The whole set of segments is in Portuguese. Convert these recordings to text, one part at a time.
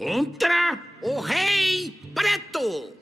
contra o Rei Preto.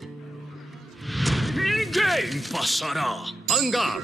Ninguém passará. Hangar.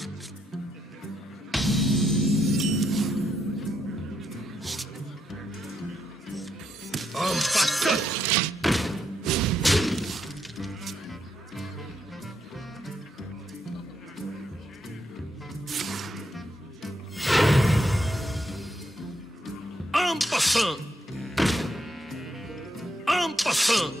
Grand Passant.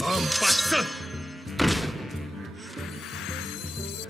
Bombastic!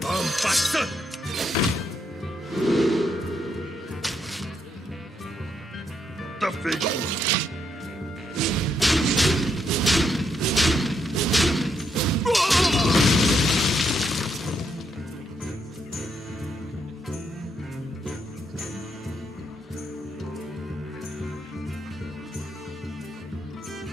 Bombastic!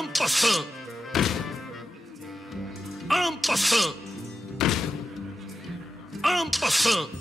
Impossible. Impossible. Impossible.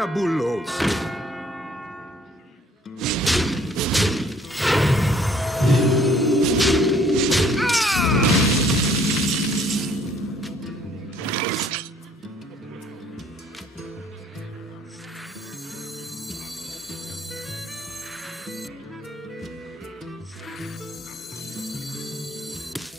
Marabuloso.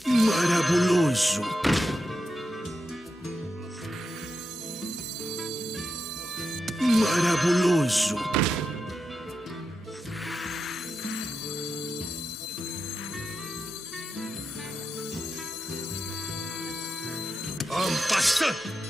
Marabuloso. orgulhoso. En passant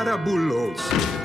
Marabuloso.